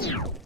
you